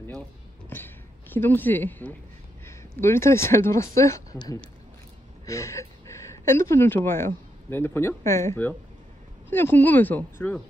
안녕. 기동 씨 응? 놀이터에서 잘 놀았어요? 왜요? 핸드폰 좀 줘봐요. 내 핸드폰이요? 네. 왜요? 그냥 궁금해서. 싫어요.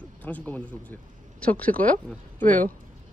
저, 당신 거 먼저 줘보세요. 적실 거요? 응. 왜요?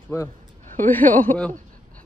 좋아요. 왜요? 좋아요.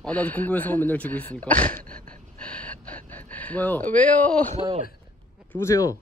아 나도 궁금해서 맨날 지고 있으니까. 좋아요. 왜요? 좋아요. 줘보세요.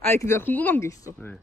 아니 근데 나 궁금한 게 있어. 네.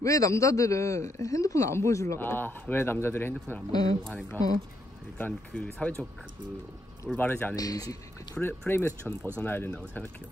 왜 남자들은 핸드폰을 안 보여주려고 그래? 아 왜 남자들이 핸드폰을 안 보려고 하는가? 응. 일단 그 사회적 그 올바르지 않은 인식 그 프레, 프레임에서 저는 벗어나야 된다고 생각해요.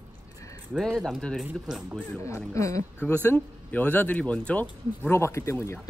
왜 남자들이 핸드폰을 안 보여주려고 하는가? 응. 그것은 여자들이 먼저 물어봤기 때문이야.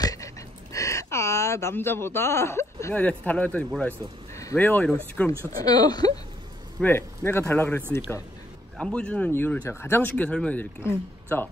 아 남자보다? 내가 얘한테 달라 했더니 뭐라 했어? 왜요? 이러고 시끄러움 쳤지. 어. 왜? 내가 달라 그랬으니까. 안 보여주는 이유를 제가 가장 쉽게 설명해 드릴게요. 응. 자,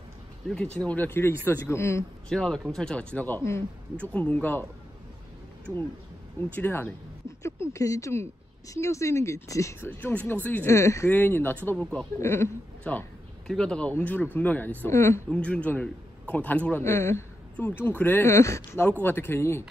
이렇게 지나 우리가 길에 있어 지금. 응. 지나가다 경찰차가 지나가. 응. 조금 뭔가 좀 움찔해하네. 조금 괜히 좀 신경 쓰이는 게 있지. 수- 좀 신경 쓰이지. 응. 괜히 나 쳐다볼 것 같고. 응. 자, 길 가다가 음주를 분명히 안 했어. 응. 음주운전을 거- 단속을 한대. 응. 좀, 좀 그래. 응. 나올 것 같아, 괜히.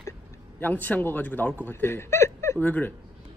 양치한 거 가지고 나올 것 같아. 왜 그래?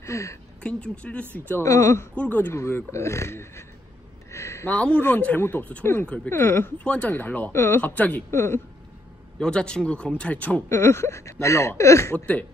좀, 괜히 좀 찔릴 수 있잖아. 어. 그걸 가지고 왜 그래? 나 아무런 잘못도 없어. 청년 결백해. 응. 소환장이 날라와. 응. 갑자기. 응. 여자친구 검찰청. 날라와. 어때?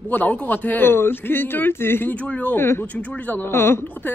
뭐가 나올 것 같아. 어, 괜히 쫄지. 괜히 쫄려. 응. 너 지금 쫄리잖아. 어. 똑같아.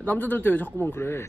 남자들한테 왜 자꾸만 그래?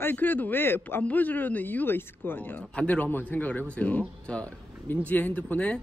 아니 그래도 왜 안 보여주려는 이유가 있을 거 어, 아니야. 자, 반대로 한번 생각을 해보세요. 응. 자, 민지의 핸드폰에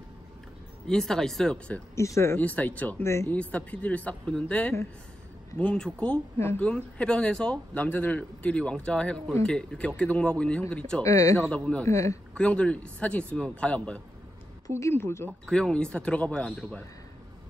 인스타가 있어요, 없어요? 있어요. 인스타 있죠? 네. 인스타 피드를 싹 보는데 네. 몸 좋고 네. 가끔 해변에서 남자들끼리 왕자 해갖고 이렇게 이렇게 어깨 동무하고 있는 형들 있죠? 네. 지나가다 보면 네. 그 형들 사진 있으면 봐요, 안 봐요? 보긴 보죠. 그 형 인스타 들어가 봐요, 안 들어가요?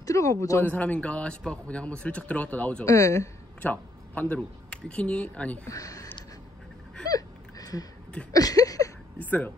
들어가 뭐 보죠. 하는 사람인가 싶어갖고 그냥 한번 슬쩍 들어갔다 나오죠? 네. 자, 반대로 비키니 아니 있어요.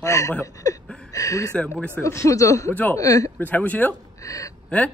봐요, 안 봐요? 보겠어요, 안 보겠어요? 보죠. 보죠? 네. 왜 잘못이에요? 예?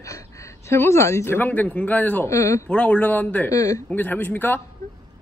잘못은 아니죠. 개방된 공간에서 응. 보라 올려놨는데 응. 본게 잘못입니까?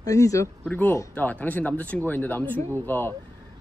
아니죠. 그리고 자 당신 남자친구가 있는데 남자친구가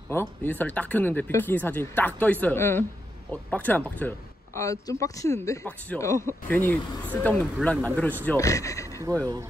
어 인스타를 딱 켰는데 비키니 사진이 딱 떠 있어요. 응. 어, 빡쳐요 안 빡쳐요? 아 좀 빡치는데. 빡치죠. 어. 괜히 쓸데없는 분란 만들어지죠. 그거예요.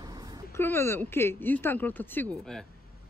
그러면은 오케이 인스타는 그렇다 치고 네.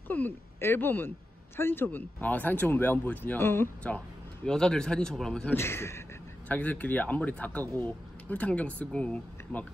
그럼 앨범은 사진첩은 아 사진첩은 왜 안 보여주냐? 어. 자 여자들 사진첩을 한번 생각해보세요. 자기들끼리 앞머리 닦아고 꿀탕경 쓰고 막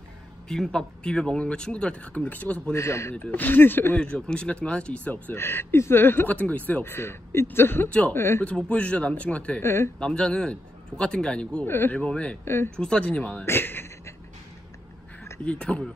비빔밥 비벼 먹는 거 친구들한테 가끔 이렇게 찍어서 보내줘요 안 보내줘요? 보내줘요. 보내주죠. 병신 같은 거 하나씩 있어요 없어요? 있어요. 족 같은 거 있어요 없어요? 있죠. 있죠? 네. 그래서 못 보여주죠 남친한테 네. 남자는 족 같은 게 아니고 앨범에 네. 조사진이 많아요 이게 있다고요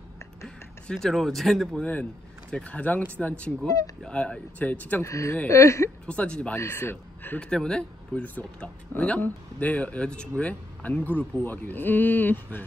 실제로 제 핸드폰은 제 가장 친한 친구 아, 아, 제 직장 동료에 네. 조사진이 많이 있어요 그렇기 때문에 보여줄 수가 없다 왜냐? 어. 내 여- 여자친구의 안구를 보호하기 위해서 음. 네.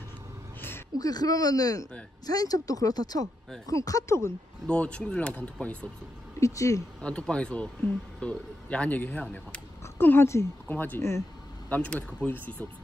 오케이 그러면은 네. 사진첩도 그렇다 쳐. 네. 그럼 카톡은 너 친구들이랑 단톡방 있어 없어? 있지. 단톡방에서 응. 저 야한 얘기 해야 안 해? 가끔 가끔 하지. 가끔 하지 예. 남친구한테 그거 보여줄 수 있어 없어?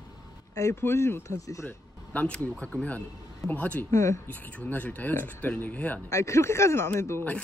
에이 보여주지 못하지. 그래 남친구 욕 가끔 해야 안 해? 그럼 하지 예. 이 새끼 존나 싫다 헤어지고 싶다 이런 얘기 해야 안 해? 아니 그렇게까지는 안 해도 아니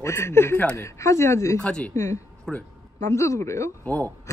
어쨌든 욕해 안 해? 하지 하지. 욕하지? 예. 그래 남자도 그래요? 어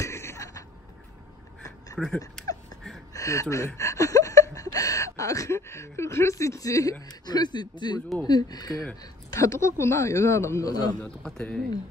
그래 그래 어쩔래 아 그, 그 그럴 수 있지. 그럴 수못 있지. 보여줘 어떡해 다 똑같구나 여자 여자 남자가. 남자 똑같아 응.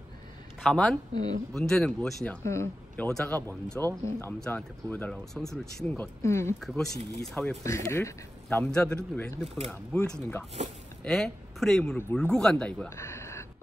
다만 응. 문제는 무엇이냐 응. 여자가 먼저 남자한테 보여달라고 선수를 치는 것 응. 그것이 이 사회 분위기를 남자들은 왜 핸드폰을 안 보여주는가에 프레임으로 몰고 간다 이거야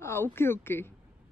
아 오케이 오케이.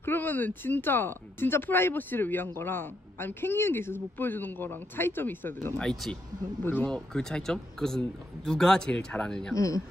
그러면은 진짜 진짜 프라이버시를 위한 거랑 아니면 캥기는 게 있어서 못 보여주는 거랑 차이점이 있어야 되잖아. 아 있지 뭐지? 그거 그 차이점? 그것은 누가 제일 잘하느냐 응.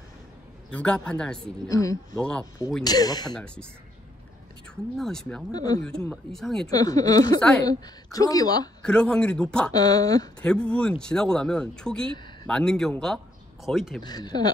누가 판단할 수 있느냐 응. 너가 보고 있는 너가 판단할 수 있어 존나 의심해. 아무리 봐도 요즘 막 이상해 조금 느낌이 싸해. 그럼- 와? 그럴 확률이 높아. 어. 대부분 지나고 나면 촉이 맞는 경우가 거의 대부분이야